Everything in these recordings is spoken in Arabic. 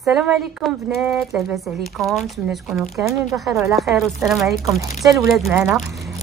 السلام عليكم بنات لاباس عليكم نتمنى تكونوا كاملين بخير وعلى خير. والسلام عليكم حتى الولاد معنا.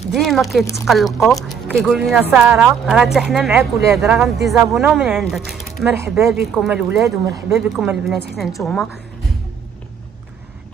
ديما كيتقلقوا كيقولوا لنا سارة راه حتى حنا معاك ولاد راه غنديزابوناو من عندك. مرحبا بكم الولاد ومرحبا بكم البنات حتى نتوما.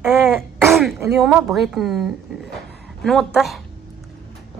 آه اليوم بغيت نوضح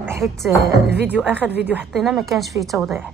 حيت الفيديو آخر فيديو حطينا ما كانش فيه توضيح.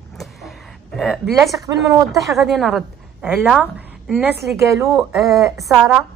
آه بلاتي قبل ما نوضح غادي نرد على الناس اللي قالوا آه سارة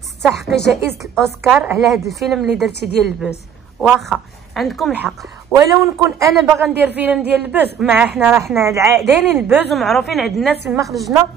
تستحقي جائزة الأوسكار على هذا الفيلم اللي درتي ديال ال buzz. واخا عندكم الحق. ولو نكون أنا باغا ندير فيلم ديال ال buzz مع حنا راه حنا دايرين ال buzz ومعروفين عند الناس في مخرجنا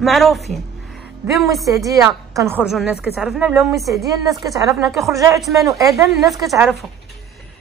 معروفين. بلا مي السعدية كنخرجوا الناس كتعرفنا. بلا امي السعديه الناس كتعرفنا. كيخرج عثمان وادم الناس كتعرفو.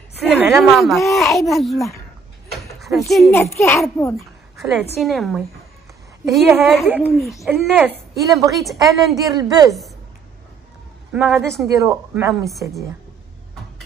سلم على ماما عباد الله. الناس كيعرفونا. خلعتيني أمي. هي هذه؟ الناس إلا بغيت أنا ندير ال buzz. ما غاديش نديرو مع أمي السعدية.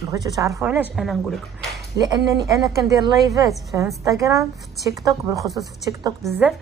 بغيتو تعرفوا علاش؟ أنا نقول لكم. لأنني أنا كندير لايفات في انستغرام في التيك توك بالخصوص في التيك توك بزاف.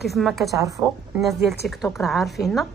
كيف ما كتعرفوا الناس ديال التيك توك راه عارفيننا.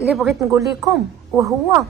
اللي بغيت نقول لكم وهو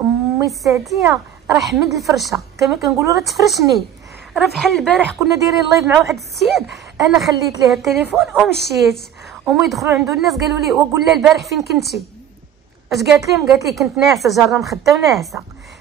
أمي السعدية راه حمد الفرشة. كما كنقولوا راه تفرشني. راه بحال البارح كنا دايرين live مع واحد السيد أنا خليت ليه التليفون ومشيت. وما يدخلوا عنده الناس قالوا لي وقول لها البارح فين كنتي؟ اش قالت لهم؟ قالت لي كنت ناعسة جارة مخدة وناعسة.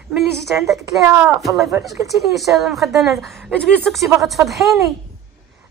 ملي جيت عندها قلت لها في ال live علاش قلتي لي جارة مخدة ناعسه تقولي سكتي باغا تفضحيني.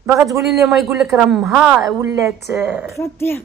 باغا تقولي لي ما يقول لك راه امها ولات مصديه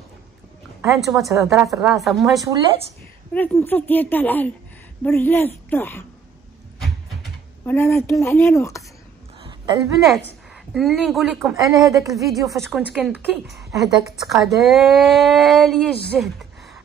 ها نتوما تهضرات الراس امها اش ولات؟ ولات مصديه طالعة برجلها سطوحه وأنا راه طلعني الوقت. البنات ملي نقول لكم أنا هذاك الفيديو فاش كنت كنبكي هذاك تقادى لي الجهد.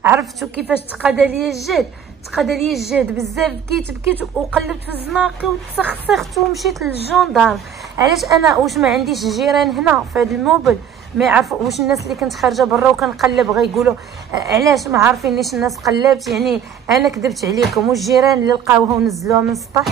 عرفتوا كيفاش تقادى لي الجهد؟ تقادى لي الجهد بزاف بكيت بكيت وقلبت في الزناقي وتسخسخت ومشيت للجوندار علاش أنا؟ واش ما عنديش جيران هنا في هذا الموبل؟ ما يعرفوا واش الناس اللي كنت خارجة برا وكنقلب غيقولوا علاش ما عارفينيش الناس قلبت؟ يعني أنا كذبت عليكم والجيران اللي لقاوها ونزلوها من السطح.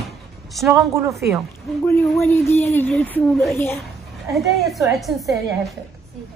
شنو غنقولوا فيهم؟ نقولي والدي اللي يسولوا عليها هدايا سعاد تنساري عافاك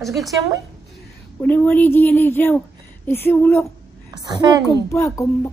اش قلتي أمي؟ ولا والدي اللي جاو يسولوا سخفاني باك أمك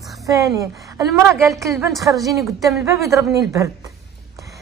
سخفاني المرأة قالت للبنت خرجيني قدام الباب يضربني البرد.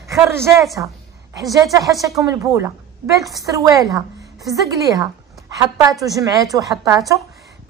خرجاتها. حجاتها حاشاكم البولة. بالت في سروالها. فزق ليها حطاتو جمعاتو حطاتو.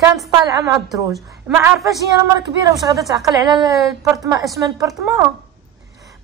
كانت طالعة مع الدروج. ما عارفاش هي مرا كبيرة واش غادا تعقل على البرطمان اش من البرطمان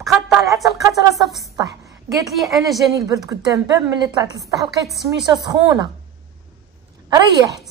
بقات طالعة تلقات راسها في السطح. قالت لي أنا جاني البرد قدام باب ملي طلعت للسطح لقيت السميشه سخونة. ريحت.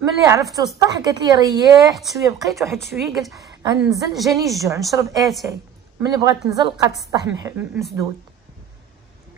ملي عرفتو السطح قالت لي ريحت شوية. بقيت واحد شوية قلت غنزل جاني الجوع نشرب آتاي. ملي بغات تنزل لقات السطح مسدود.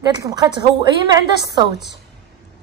قالت لك بقات غو هي ما عندهاش الصوت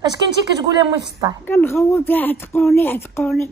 اش كنتي كتقولي امي في السطح كنغوت عتقوني عتقوني.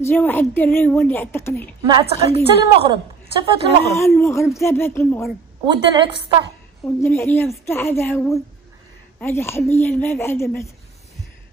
جا واحد الدري هو اللي عتقني. ما عتقت حتى المغرب حتى فات المغرب. آه المغرب ثبت المغرب. ودن عليك في السطح ودن عليا في السطح هذا هو. هذا حليا الباب هذا بس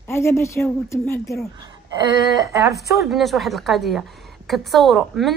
هذا باش هو تما الدروج آه عرفتوا البنات واحد القضية. كتصوروا من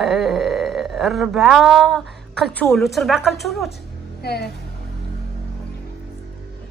آه الربعه قلتولوت. ربعة قلتولوت؟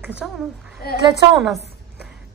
ثلاثة ونص. ثلاثة ونص.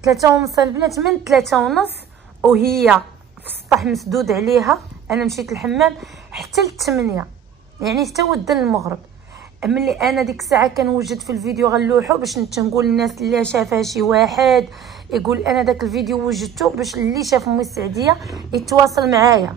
ثلاثة ونص البنات من ثلاثة ونص وهي في السطح مسدود عليها. أنا مشيت الحمام حتى للثمانية يعني حتى ودن المغرب ملي أنا ديك الساعة كنوجد في الفيديو غنلوحو باش نقول للناس اللي شافها شي واحد يقول أنا داك الفيديو وجدته باش اللي شاف أمي السعدية يتواصل معايا.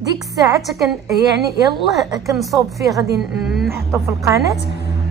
ديك الساعة كان يعني يلا كنصوب فيه غادي نحطو في القناة.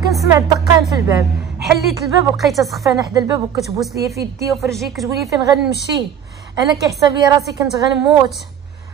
كنسمع الدقان في الباب. حليت الباب لقيتها سخفانه حدا الباب وكتبوس ليا في يدي وفي رجلي كتقول لي فين غنمشي؟ أنا كيحسب لي راسي كنت غنموت.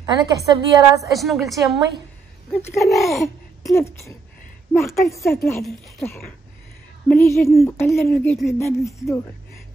أنا كيحسب لي راس أشنو قلتي أمي؟ قلت أنا تلفت ما عقلتش طلعت السطح ملي جيت نقلب لقيت الباب مسدود.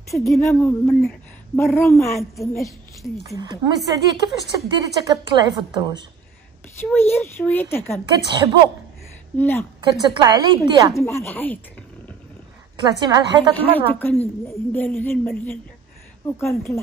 تسد الباب من برا ما عاد ما أمي السعديه كيفاش تديري حتى كتطلعي في الدروج؟ بشوية بشوية تكن كتحبو. لا. كتطلع على يديها. كنت مع الحيط. طلعتي مع الحيطه المره المره كان ندير المرجل وكنطلع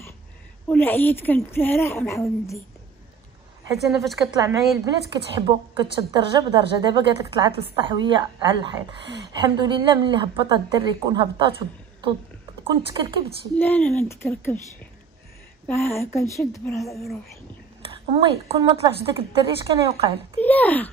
ولا عييت كنت سارح ونعاود نزيد حيت أنا فاش كطلع معايا البنات كتحبو كتشد درجه بدرجة. دابا قالت لك طلعت للسطح وهي على الحيط. الحمد لله ملي هبطت الدري يكون هبطات و- كنت كركبتي لا أنا ما نتكركبش. كنشد بروحي. أمي كون ما طلعش داك الدري اش كان يوقع لك؟ لا.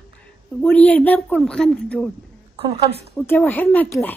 قول لي الباب كل مخمس دود كون خمس. وتا واحد ما طلع.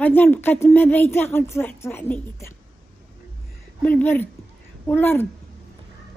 غدا نبقى تما بايته غنصح صح ميته بالبرد والأرض.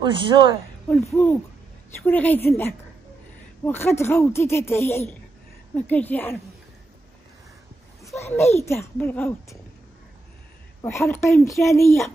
والجوع. والفوق. شكون اللي غيسمعك واخا تغوتي تتعيل ما كانش يعرف صح ميتة بالغوت. وحلقة مشى ليا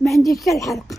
ما عنديش حتى الحلقة.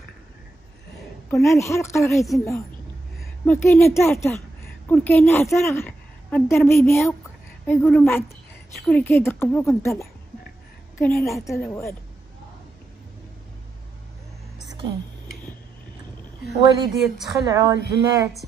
كنا الحلقة اللي غيسمعوني ما كاينة تعتا كون كاينة عتا غضربي بها وك- يقولوا ما عند شكون اللي كيدق فوق نطلع. كاينة لا عتا لا والو. مسكين. والدي تخلعوا البنات.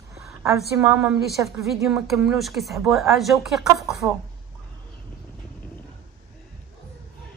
عرفتي ماما ملي شافت الفيديو ما كملوش كيسحبوا جاو كيقفقفوا.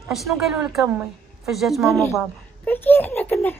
أشنو قالوا لك أمي؟ فاش جات ماما وبابا. كثير إحنا كنا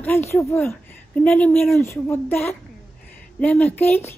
غنشوفوا كنا نميرو نشوفوا الدار. لا ما كاينش.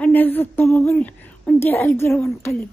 أنا زدت الطوموبيل وندير على الدرا ونقلب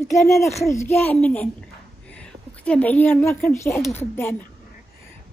قلت لها أنا نخرج كاع من عندي وكتب عليا الله كنمشي عند الخدامة.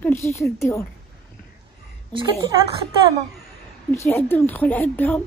كنمشي للديور اش كدير عند الخدامة؟ نمشي عندهم ندخل عندهم.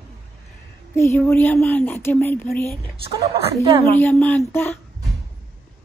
كيجيبوا لي ما نعطي مع البريال شكون هما يجيبوا الخدامه لي مانطا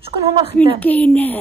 شكون هما وين الخدامه كاين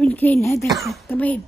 وين كاين هذاك الطبيب.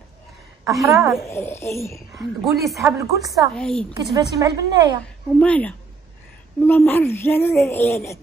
أحرار. إيه، قولي صحاب الجلسه أي. كتباتي مع البناية. ومالا. والله مع الرجال ولا العيالات.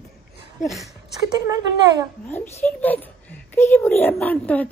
اش كديري مع البناية؟ امشي البيت كيجيبوا لي المنطوط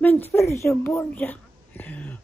ما نتفرجوا بورجا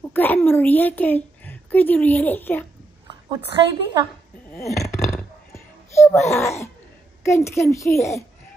وكعمروا ليا كي كيديروا لي العشاء وتخيبيه ايوا كنت كنمشي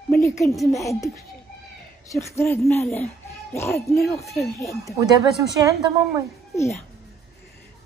ملي كنت مع ديك شي. خطرات مع لحقني الوقت كنمشي عندهم ودابا تمشي عندهم امي لا.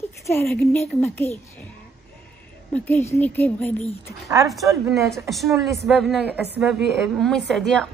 ديك الساعة قلناك ما كاينش. ما كاينش اللي كيبغي يبيتك عرفتوا البنات؟ شنو اللي سببنا اسباب أمي سعدية؟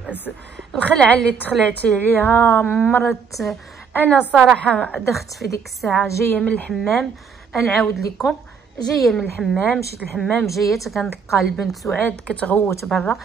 الخلعة اللي تخلعتي عليها مرت. أنا صراحة دخلت في ديك الساعة جاية من الحمام. نعاود لكم. جاية من الحمام مشيت الحمام جاية كنلقى البنت سعاد كتغوت برا.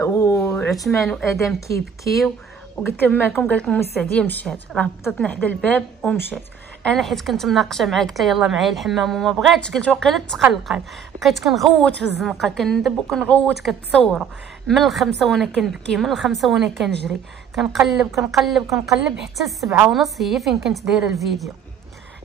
وعثمان وآدم كيبكيو. وقلت لهم مالكم؟ قالت لهم امي السعديه مشات. راه بطتنا حدا الباب ومشات. أنا حيت كنت مناقشة معاه قلت لها يلا معايا الحمام وما بغاتش. قلت واقيلا تقلقات بقيت كنغوت في الزنقة كندب وكنغوت كتصوروا من الخمسة وأنا كنبكي من الخمسة وأنا كنجري. كنقلب كنقلب كنقلب حتى السبعة ونص. هي فين كنت دايرة الفيديو؟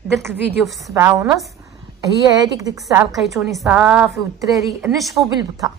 درت الفيديو في السبعة ونص. هي هذيك ديك الساعة لقيتوني صافي والدراري نشفوا بالبكا.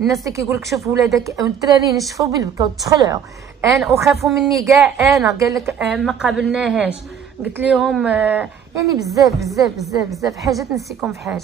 الناس اللي كيقول لك شوف ولادك الدراري نشفوا بالبكا وتخلعوا. أنا وخافوا مني كاع. أنا قال لك آه، ما قابلناهاش. قلت لهم آه، يعني بزاف بزاف بزاف بزاف حاجات نسيكم في حاجة.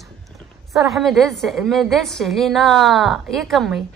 صراحة ما دازش ما دازش علينا. ياك امي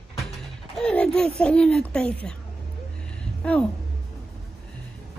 أنا دايس علينا الطيفة. أو.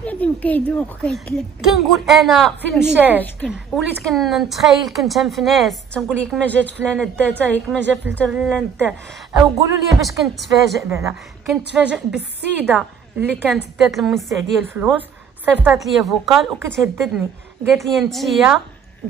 لازم كيدوق كيتلب كنقول أنا فين مشات. وليت كنتخيل كنتهم في ناس. تنقول ياك ما جات فلانة داتها ياك ما جا فلان دا أو قولوا لي باش كنتفاجئ بعدا. كنتفاجئ بالسيدة اللي كانت دات لأمي السعدية الفلوس. صيفطات لي فوكال وكتهددني. قالت لي انتيا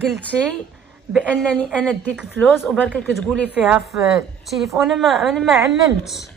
قلتي بأنني أنا ديت الفلوس وبركة كتقولي فيها في التليفون أنا ما أنا ما عممتش.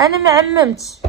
أنا ما عممتش.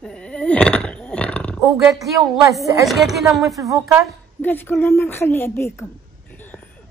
وقالت لي والله اش قالت لي أمي في الفوكال؟ قالت كل ما نخليها بيكم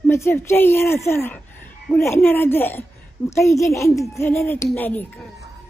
ما سبت هي راه صراحة قول إحنا راه مقيدين عند ثلاثة الملك.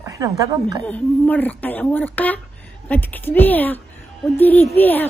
إحنا دابا مرقة ورقة غتكتبيها وديري فيها.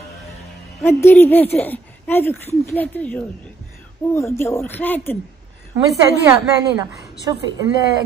غديري فيها هذوك ثلاثة جوج. والخاتم امي سعديه ما علينا. شوفي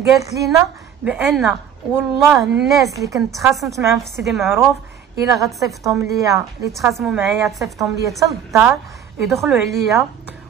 قالت لينا بأن والله الناس اللي كنت تخاصمت معاهم في سيدي معروف إلا غتصيفطهم ليا. اللي تخاصموا معايا تصيفطهم ليا حتى للدار يدخلوا عليا.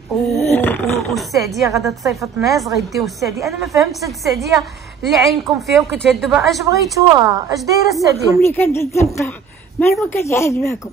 والسعدية غادا تصيفط ناس غيديو السعدية. أنا ما فهمتش هاد السعدية اللي عينكم فيها وكتهدوا بها أش بغيتوها؟ أش دايرة السعدية؟ اللي كانت تنقع ما ما عاجباكم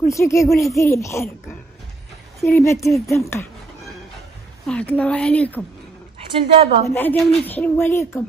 كلشي كيقول سيري بحالك. سيري ما تنقع رحمة الله عليكم. حتى لدابا. بعد وليت حلوة عليكم.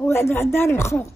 وبعد دار الخوف.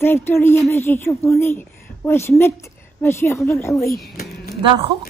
صيبتوا لي باش يشوفوني وسمت باش ياخذوا الحوايج دار خوك؟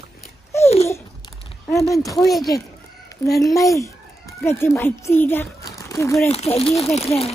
إيه. أنا بنت خويا جات. الله قالت لي مع السيدة تقول السعدية قالت لها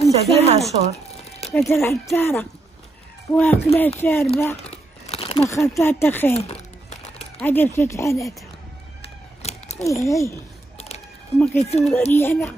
السعديه مع عطارة. شهور قالت لها عطارة واكلة شاربة. ما خلطات خير. عاد مشيت حالاتها. هي هي وما كيسولوني أنا.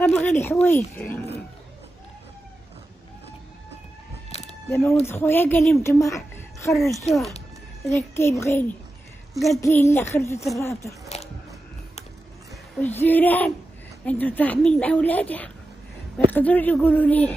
ابغي الحوايج. لما ولد خويا قال لي نتوما خرجتوها. هذاك كيبغيني قالت لي لا خرجت الراطة والجيران عندهم تحميل مع ولادها ما يقدروش يقولوا لي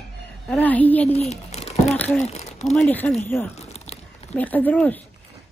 راه هي اللي راه هما اللي خرجوها. ما يقدروش.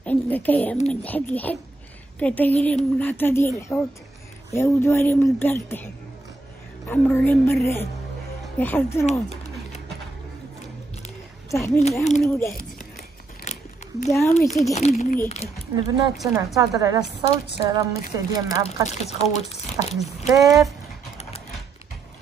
عندنا كي من حد لحد كيطيري من العطا ديال الحوت يعودوا عليه من تحت. عمرو لهم مرات. يحضرون تحمل معاهم الولاد. داهم يسيدي حمد بنيته. البنات تنعتذر على الصوت. راه امي السعديه مع بقات كتغوت في السطح بزاف.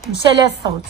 مشى لها الصوت.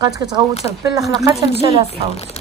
بقات كتغوت ربي اللي خلقاتها مشى لها الصوت.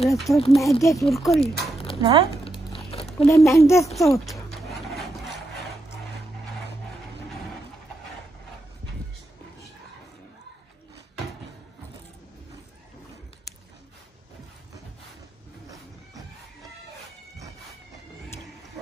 ولا الصوت ما عندهاش بالكل نعم ولا ما عندهاش صوت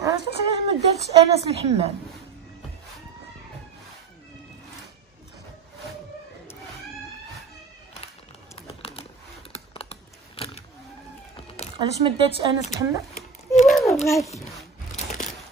عرفتي علاش ما دارتش انس الحمام. علاش ما دارتش انس الحمام؟ إيوا ما بغاش.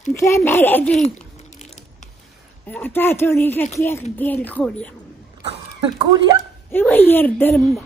مشى مع العدري عطاتو لي قالت لي ديال الكوليا. الكوليا إيوا هي رد لما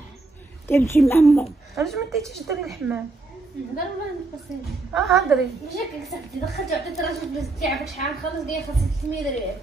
تمشي مع امو علاش ما ديتيش ديري الحمام؟ آه هضري هكاك صاحبتي دخلت عطيت الراجل فلوس تاعك شحال نخلص قال لي خلصك 300 درهم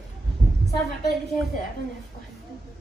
صافي عطيت قلت لها عطيني واحد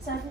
صافي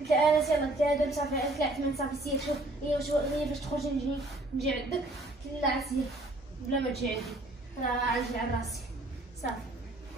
قلت لها أنا يلا قلت لها دابا صافي قلت لها عثمان صافي سير شوف هي واش هي باش تخرج نجي نجي عندك قلت لها لا سير بلا ما تجي عندي راه عاجل على راسي صافي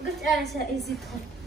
قلت انس يزيد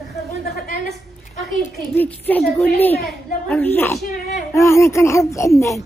دخل دخل دخل انس كيبكي ديك الساعة تقول لي. رجعت راه أنا كنحب حنان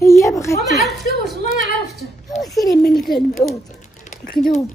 هي بغات عرفتوش والله ما عرفته. سيري من الكذوب. الكذوب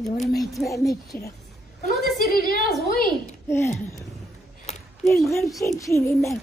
ولا ما يتبع ما يتشرف نوضي سيري لي راه زوين. ليش غير مشيت شيلي مال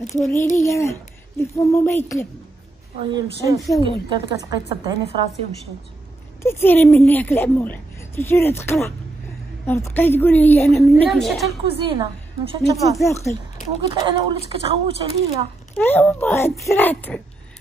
ما؟ توريني راه اللي فمو ما يتلف غنسول. قالت كتبقاي تصدعني في راسي ومشات تسيري من هاك العمولة تمشي تقرأ. تبقاي تقول لي أنا منك لا مشات الكوزينه مشات ما للراس وقلت لها أنا وليت كتغوت عليا. ايوا تسرات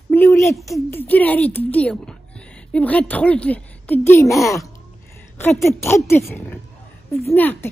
ملي ولات الدراري تديهم اللي بغات تخرج تدي معاه بغات تتحدث. تناقي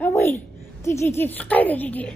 اويلي تجي تسقي تجي.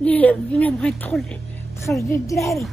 اللي بغات تخرج تخرج الدراري.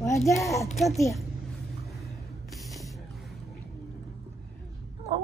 وهذا تطيح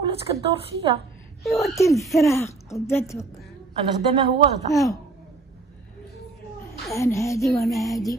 ولات كدور فيا. أيوا تنسرها قدتك الغدا ما هو غدا. أنا هادي وأنا هادي.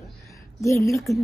دير لك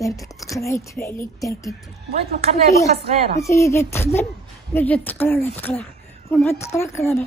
دارتك تقرأ يدفع لي التركت بغيت نقريها باقا صغيرة. جات تخدم لا جات تقرأ ولا تقرأ. كون بغات تقرأ قرا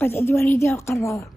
بقات عند والديها وقراوها